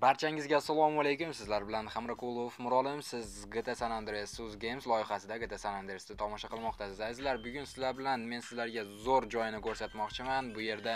Barchangizga assalomu alaykum. Sizlar bilan Hamrakulov Murolim. Siz GTA San Andreas Sus Games loyihasida GTA San Andreas'ni tomosha qilmoqdasiz. Azizlar, bugun sizlar bilan men sizlarga zo'r joyini ko'rsatmoqchiman. Bu yerda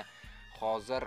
hozir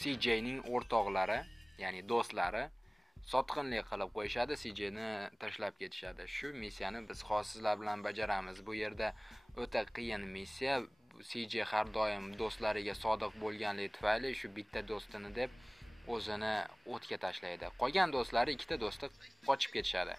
CJ ning o'rtoqlari, ya'ni do'stlari sotqinlik qilib qo'yishadi, CJ ni tashlab ketishadi. Shu missiyani biz hozir sizlar bilan bajaramiz. Bu yerda o'ta qiyin missiya. CJ har doim do'stlariga sodiq bo'lganligi tufayli shu bitta do'stini deb o'zini o'tga tashlaydi. Qolgan do'stlari ikkita do'sti qochib ketishadi.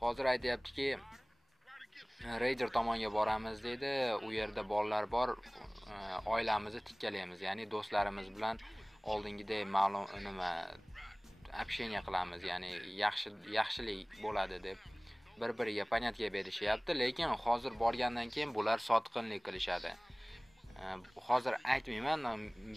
Hozir aytayaptiki, Raider tomonga boramiz dedi. U yerda bolalar bor. E, oilamizni tikkalaymiz, ya'ni do'stlarimiz bilan oldingidek ma'lum nima общение qilamiz, ya'ni yaxshi yaxshilik bo'ladi deb bir-biriga понятие berishyapti, lekin hozir borgandan keyin bular sotqinlik qilishadi. Hozir aytmayman,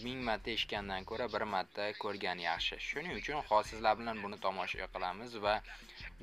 ming marta eshitgandan ko'ra bir marta ko'rgan yaxshi. Shuning uchun hozir sizlar bilan buni tomosha qilamiz va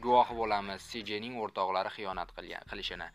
guvoh bo'lamiz CJ ning o'rtoqlari xiyonat qilgan qilishini.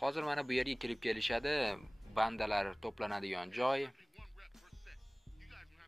Hozir mana bu yerga kirib kelishadi, bandalar to'planadigan joy.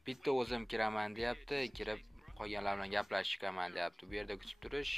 Bitta o'zim kiraman deyapti, kirib qolganlar bilan gaplashib chiqaman deyapti. Bu yerda kutib turish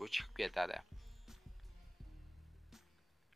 bu chiqib ketadi.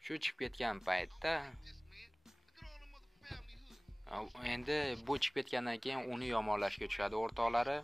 Shu chiqib ketgan paytda endi bu chiqib ketgandan keyin uni yomonlashga tushadi o'rtoqlari.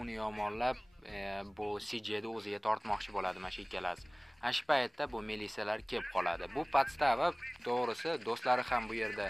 Uni yomonlab e, bu CJni o'ziga tortmoqchi bo'ladi mana shu ikkalasi. Ana shu paytda bu melisalar kelib qoladi. Bu podstava, to'g'risi do'stlari ham bu yerda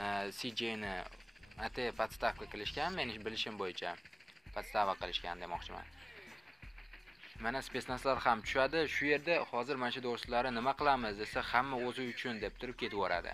e, CJni ate podstavka qilishgan, meni bilishim bo'yicha. Podstava qilishgan demoqchiman. Mana spetsnazlar ham tushadi. Shu yerda hozir mana shu do'stlari nima qilamiz desa, hamma o'zi uchun deb turib ketib yuboradi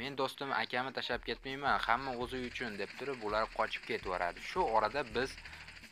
Men do'stim akamni tashlab ketmayman, hamma o'zi uchun deb turib ular qochib ketib yuboradi Shu orada biz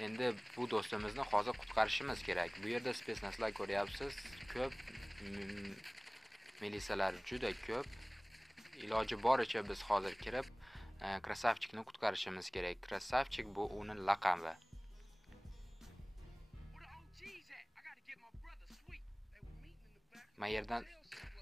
endi bu do'stimizni hozir qutqarishimiz kerak. Bu yerda spetsnazlar ko'ryapsiz, ko'p milisalar juda ko'p. Iloji boricha biz hozir kirib e, krasavchikni qutqarishimiz kerak. Krasavchik bu uni laqabi. Mayerdan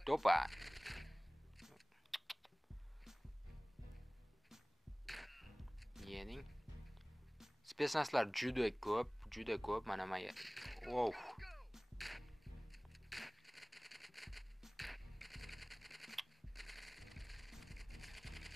to'pa. Yening. Spesnaslar juda ko'p, e juda ko'p. E Mana mayer. Wow.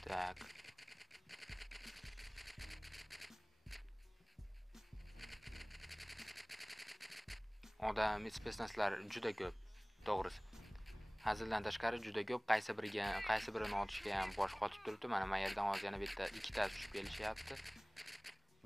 Так. Odam spesnaslar juda ko'p. E To'g'risi. Hazildan tashqari juda ko'p qaysi biriga, qaysi birini otishga ham bosh qotib turibdi. Mana mana yerdan hozir yana bitta ikkita tushib kelishyapti.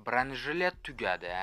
Bronjilet tugadi.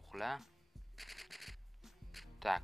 Uxla. Tak.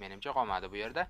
Menimcha qolmadi bu yerda.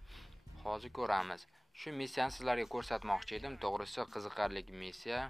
Hozir ko'ramiz. Shu missiyani sizlarga ko'rsatmoqchi edim. To'g'risi qiziqarli missiya.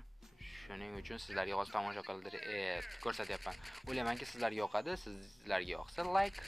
Shuning uchun sizlarga hozir tomosha qildir, e, ko'rsatyapman. O'ylaymanki, sizlarga yoqadi. Sizlarga yoqsa like.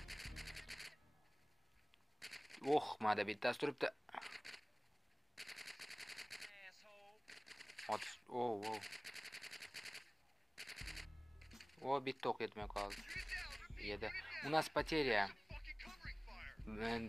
Oh, mana bittasi turibdi. Ot, oh, wow. O, bitta o'q yetmay qoldi. Edi. У нас потеря.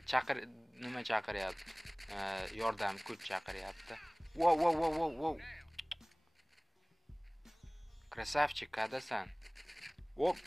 Chaqir, nima chaqiryapti? E, yordam kuch chaqiryapti. Wow, wow, wow, wow, wow. Красавчик, qadasan? Оп.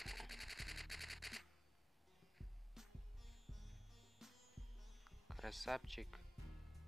Красавчик.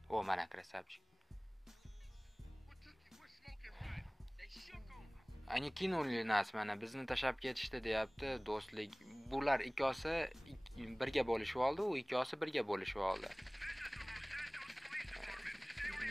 О, mana красавчик. Они кинули нас mana bizni tashab ketishdi deyapti, do'stlik. Bular ikkosi birga bo'lishib oldi, u ikkosi birga bo'lishib oldi.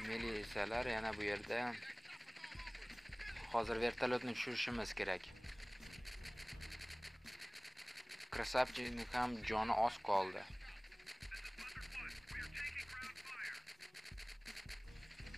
Milisalar yana bu yerda hozir vertolyotni tushirishimiz kerak. Krasavchikning ham joni oz qoldi.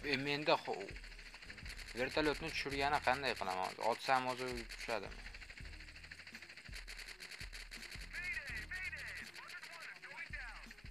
E, menda vertolyotni tushirgani qanday qilaman? Otsam o'zi tushadimi?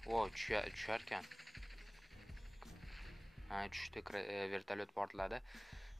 Vo, tushar ekan. Ha, tushdi, e, vertolyot portladi.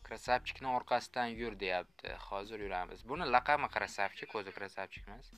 Krasavchikni orqasidan yur deyapti. Hozir yuramiz. Buni laqami Krasavchik, o'zi Krasavchik emas.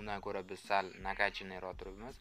undan ko'ra biz sal накачанныйroq turibmiz.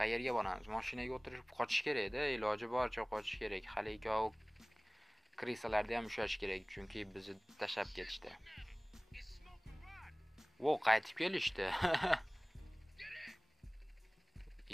Qayerga boramiz? Mashinaga o'tirib qochish kerakda iloji boricha qochish kerak. Hali ikkovi kreslolarda ham ushlash kerak chunki bizni tashlab ketishdi. Vo qaytib kelishdi.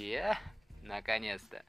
Iya наконец-то.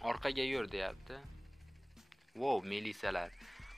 Orqaga yur deyapti wow melisalar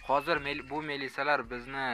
hozir bu melisalar bizni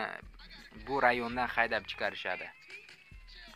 bu rayondan haydab chiqarishadi.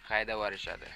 Haydab yuborishadi.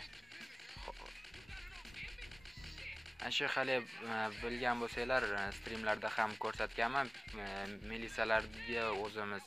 Shu hali e, bilgan bo'lsanglar e, streamlarda ham ko'rsatganman e, melisalarga o'zimiz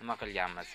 nima qilganmiz?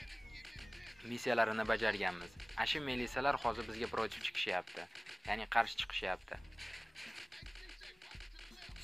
Missiyalarini bajarganmiz. Ana shu melisalar hozir bizga protiv chiqishyapti. Ya'ni qarshi chiqishyapti.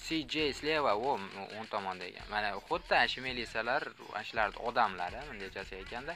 Cj sleva o o'ng tomonda ekan mana xuddi ana shu melisalar ana shularni odamlari bundaychasi ekanda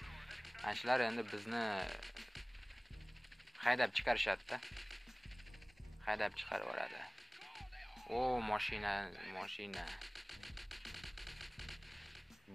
ana shular endi bizni haydab chiqarishadida haydab chiqarib yuboradi o mashina mashina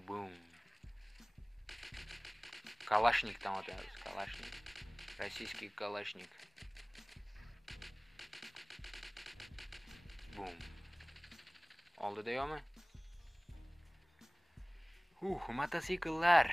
bum Kalashnik там вот, Kalashnik. Российский Kalashnik. Bum. Oldida yo'qmi? Uh, mototsikllar.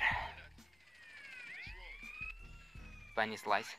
Понеслась.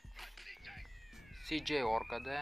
CJ orqada.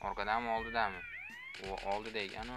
Orqadami, oldidami? U oldida ekanu.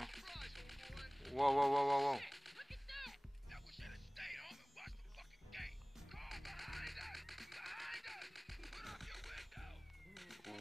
Vo, vo, vo, vo, vo.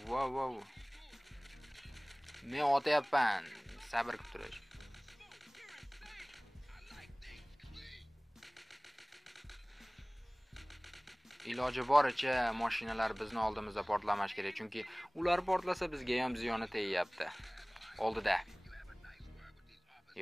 Vo, vo. Men otyapman. Sabr qilib turish. Iloji boricha mashinalar bizni oldimizda portlamash kerak, chunki ular portlasa bizga ham ziyoni tegyapti. Oldida.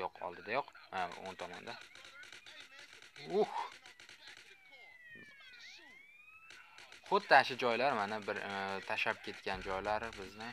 Yo'q, oldida yo'q. Ha, o'ng tomonda. Uh. xuddi shu joylar mana bir tashab tashlab ketgan joylari bizni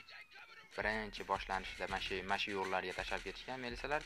birinchi boshlanishida mana shu mana shu yo'llarga tashlab ketishgan militsiyalar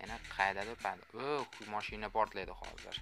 yana qaydadir oh mashina portlaydi hozir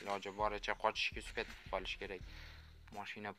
iloji boricha qochishga uspet qilib qolish kerak mashina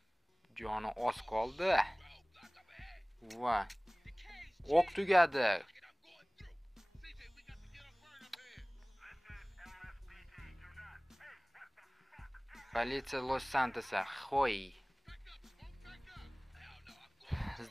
joni oz qoldi va o'q tugadi Politsiya Los-Santosa. Xo'y.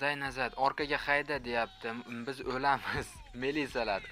Zday nazar, orqaga hayda deyapti. Biz o'lamiz. Melisalar.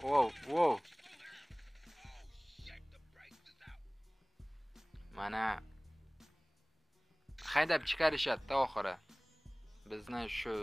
Wow, wow. Mana haydab chiqarishadi oxiri. Bizni shu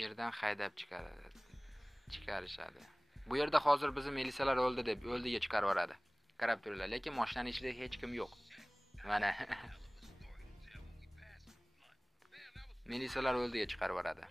yerdan haydab chiqaradi. Chiqarishadi. Bu yerda hozir bizni melisalar o'ldi deb o'ldiga chiqarib yuboradi. qarab turinglar lekin mashinaning ichida hech kim yo'q mana militsiyalar o'ldiga chiqarib yuboradi.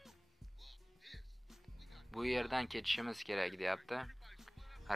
Bu yerdan ketishimiz kerak deyapti.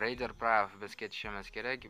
Raider prav biz ketishimiz kerak.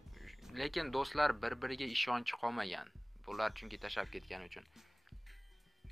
Lekin do'stlar bir biriga ishonchi qolmagan. Bular chunki tashlab ketgani uchun.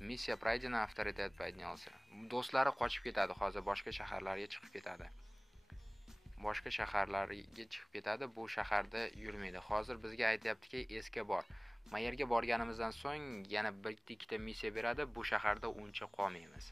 Missiya пройдена авторитет поднялся do'stlari qochib ketadi. Hozir boshqa shaharlarga chiqib ketadi. Boshqa shaharlarga chiqib ketadi. Bu shaharda yurmaydi. Hozir bizga aytyaptiki esga bor. Mayerga borganimizdan so'ng yana bitta ikkita missiya beradi bu shaharda uncha qolmaymiz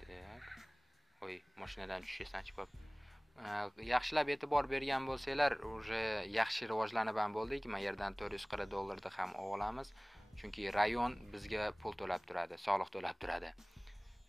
tak oy mashinadan tushish sanchib yaxshilab e'tibor bergan bo'lsanglar уже yaxshi rivojlanib ham bo'ldik mayerdan to'rt yuz qirq dollarni ham olamiz chunki rayon bizga pul to'lab turadi soliq to'lab turadi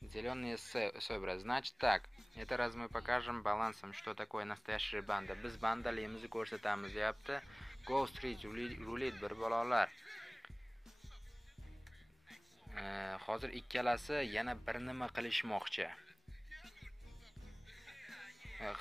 Зеленые собра. Значит так, это раз мы покажем балансом, что такое настоящая banda. Biz bandaligimizni ko'rsatamiz, deyapti. Go Street rulet bir balolar. Hozir ikkalasi yana bir nima qilishmoqchi.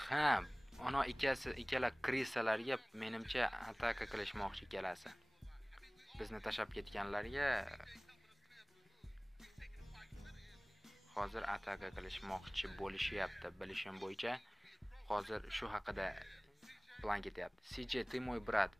Ha, ana ikkasi ikkala krisalarga menimcha ataka qilishmoqchi ikkalasi. Bizni tashab ketganlarga hozir ataka qilishmoqchi bo'lishyapti bilishim bo'yicha hozir shu haqida plan ketyapti cj ты мой брат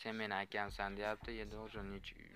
sen meni akamsan deyapti endi уже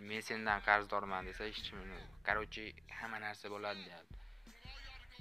men sendan qarzdorman desa hech kim короче hamma narsa bo'ladi deyapti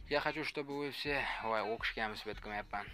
я хочу чтобы вы все voy o'qishga ham nisbat qilmayapman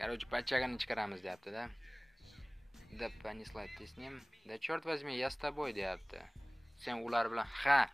Короче, подчаганы chiqaramiz deyaptida Да понесла ты с ним. Да черт возьми, я с тобой deyapti. Sen ular bilan ha.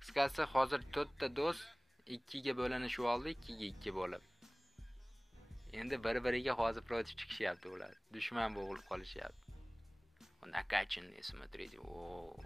Qisqasi hozir 4 ta do'st 2 ga bo'linishib oldi, 2 ga 2 bo'lib. Endi bir-biriga hozir protiv chiqishyapti ular. Dushman bo'lib qolishyapti. Накачанные, смотрите. О.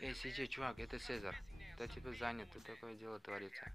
Эй, сиди, чувак, это Цезарь. Да занят, тут такое дело творится.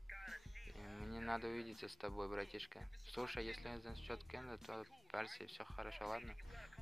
Мне надо увидеться с тобой, братишка. Слушай, если насчет Кенда, то Перси, все хорошо, ладно?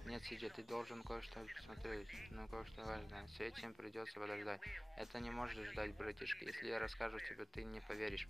Нет, Сиджи, ты должен кое-что посмотреть. Ну, кое-что важное. С этим придется подождать. Это не может ждать, братишка. Если я расскажу тебе, ты не поверишь.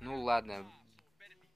Ну, ладно.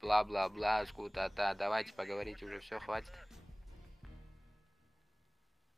Бла-бла-бла, скута-та. Давайте поговорить уже, все, хватит.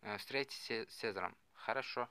Э, встретитесь с Цезаром. Хорошо.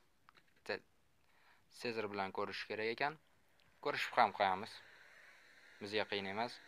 Sezar bilan ko'rishish kerak ekan. Ko'rishib ham qo'yamiz. Emas.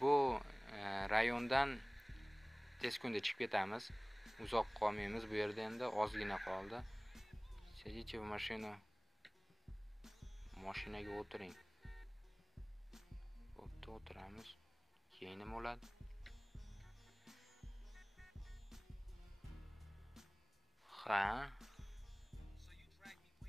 Bu e, rayondan tez kunda chiqib ketamiz. Uzoq qolmaymiz bu yerda endi ozgina qoldi. Сидите в машину. Mashinaga o'tiring. Bo'pti, o'tiramiz. Keyin nima bo'ladi? ha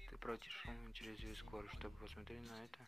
Ты против шума через весь город, чтобы посмотреть на это.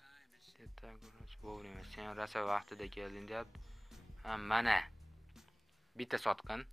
Pitagoras вовремя. Sen rosa vaqtida kelding deyapti. Ha, mana. Bitta sotqin.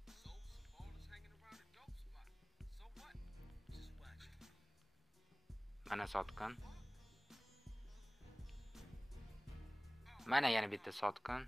Mana sotqin. Mana yana bitta sotqin.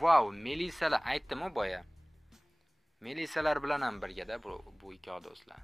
Vau, Melisalar aytdim-ku boya. Melisalar bilan ham birgada bu bu ikki do'stlar.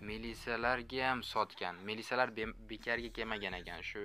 Melisalarga ham sotgan. Melisalar bekarga kelmagan ekan. Shu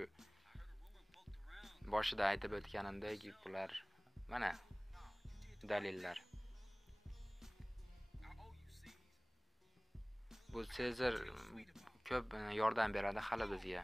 boshida aytib o'tganimdek, bular mana dalillar. Bu Sezar ko'p e, yordam beradi hali bizga.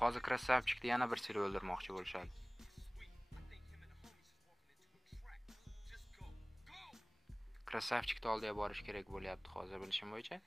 Hozir krassavchikni yana bir sir o'ldirmoqchi bo'lishadi. Krassavchikni oldiga borish kerak bo'lyapti hozir bilishim bo'yicha.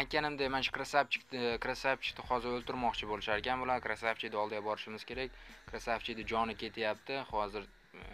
Aytganimdek, mana shu krasavchikni krasavchikni hozir o'ldirmoqchi bo'lishar ekan bular. krasavchikni oldiga borishimiz kerak. krasavchikni joni ketyapti. Hozir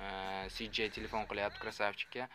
e, CJ telefon qilyapti krasavchikka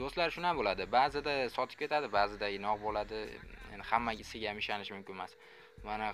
do'stlar shunaqa bo'ladi ba'zida sotib ketadi ba'zida inoq bo'ladi endi hammasiga ham ishonish mumkin emas mana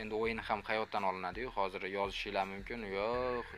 endi o'yin ham hayotdan olinadiyu hozir yozishinglar mumkin yo'q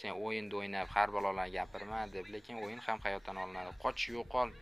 sen o'yinda o'ynab har balolarni gapirma deb lekin o'yin ham hayotdan olinadi qoch yo'qol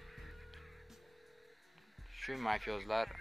shu mafyozlar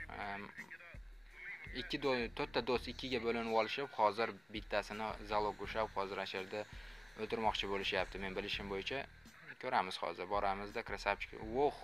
ikki to'rtta do'st ikkiga bo'linib olishib hozir bittasini zalog ushlab hozir ana shu yerda o'ldirmoqchi bo'lishyapti men bilishim bo'yicha Ko'ramiz hozir. Boramizda krasavchik. Voh.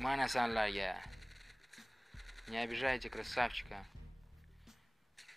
Mana sanlarga. Не обижайте красавчика.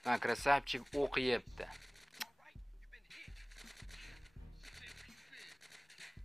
А, красавчик o'qiyapti.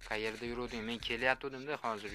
Qayerda yuruvding? Men kelyaptdim-da hozir.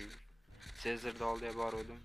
Sezirni oldiga boruvdim.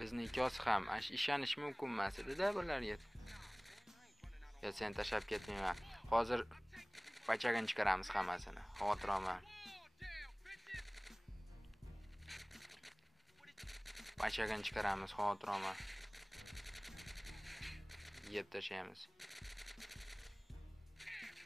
bizni ikkosi ham ishonish mumkin emas edi-da bularga. Yo sen tashlab ketmayman. Hozir pachagini chiqaramiz hammasini. Xavotir olma. Pachagini chiqaramiz, xavotir olma. Yeb tashlaymiz.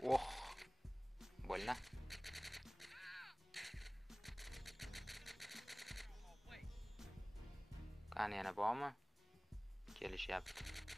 Oh. Bo'ldi. qani yana bormi kelishyapti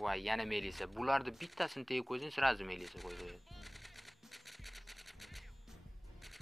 voy yana melisa bularni bittasini tegib qo'ysang сразу melisa qo'yadi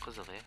qiziq e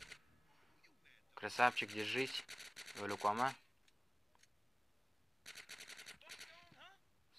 красавчик держись o'lib qolma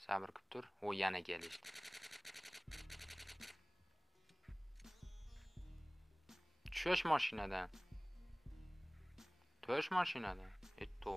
sabr qilib tur u yana kelishdi tushish mashinadan tush mashinadan itu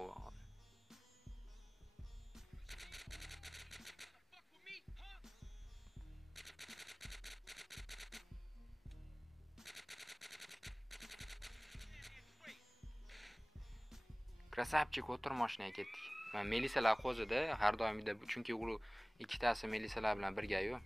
krasavchik o'tir mashinaga ketdik. Man melisalar qo'zida har doimgida chunki u ikkitasi melisalar bilan birgayu.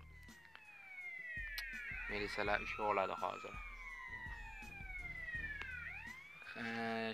Melisalar ishga oladi hozir.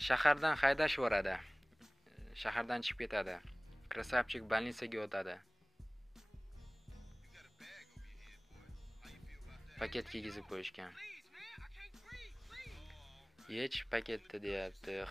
Shahardan haydash yuboradi shahardan chiqib ketadi. Krasavchik больницаga o'tadi. Paket kiygizib qo'yishgan. Yech paketni deyapti.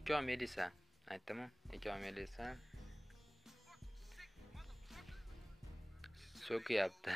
Ikki melisa. Aytdimu ikki so'kyapti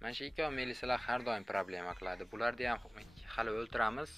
mana shu ikkov melisalar har doim problema qiladi bularni ham hali o'ltiramiz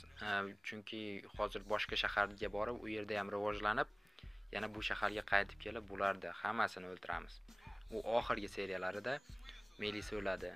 chunki hozir boshqa shaharga borib u yerda ham rivojlanib yana bu shaharga qaytib kelib bularni hammasini o'ltiramiz u oxirgi seriyalarida melisa o'ladi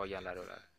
qolganlari o'ladi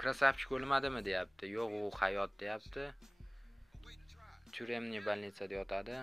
krasavchik o'lmadimi deyapti. Yo'q u hayot deyapti. Тюремный больницада yotadi.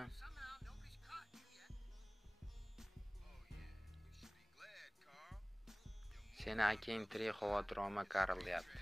Seni akang tirik xavotir olma karl deyapti.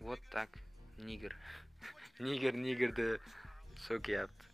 Вот так. Nigr nigr nigrni so'kyapti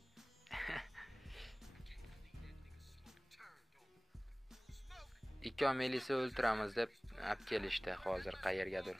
ikki melisa o'ltiramiz deb olib kelishdi hozir qayergadir.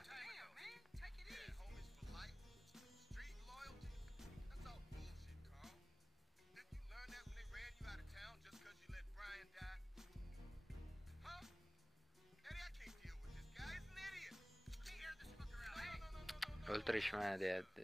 O'ltirishma deyapti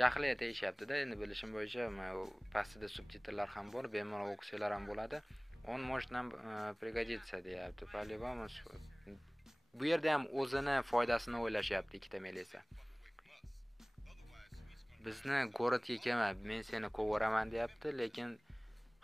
jahliya deyishyaptida endi bilishim bo'yicha pastida subtitrlar ham bor bemalol o'qisanglar ham bo'ladi. Он может нам пригодиться deyapti по любому bu yerda ham o'zini foydasini o'ylashyapti ikkita melisa bizni gorodga kelma men seni qovuraman deyapti lekin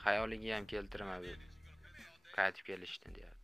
xayoliga ham keltirma qaytib kelishni deyapti.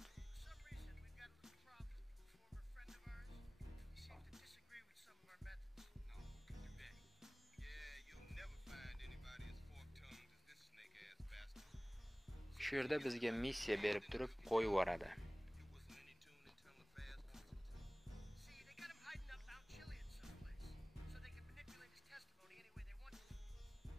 Yerda bizga missiya berib turib qo'yib yuboradi.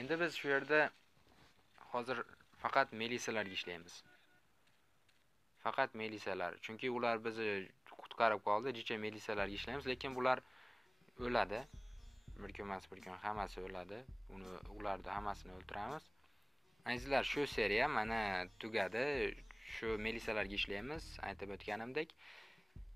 Endi biz shu yerda hozir faqat melisalarga ishlaymiz. Faqat melisalar chunki ular bizni qutqarib qoldi jicha melisalarga ishlaymiz lekin bular o'ladi. Bir kun emas bir kun hammasi o'ladi. Uni ularni hammasini o'ldiramiz. Azizlar shu seriya mana tugadi. Shu melisalarga ishlaymiz aytib o'tganimdek.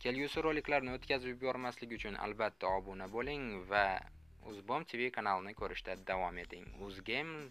Kelgusi roliklarni o'tkazib yubormaslik uchun albatta obuna bo'ling va uzbom tv kanalini ko'rishda davom eting. Uzgame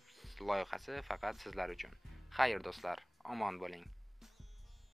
loyihasi faqat sizlar uchun. Xayr do'stlar. Omon bo'ling.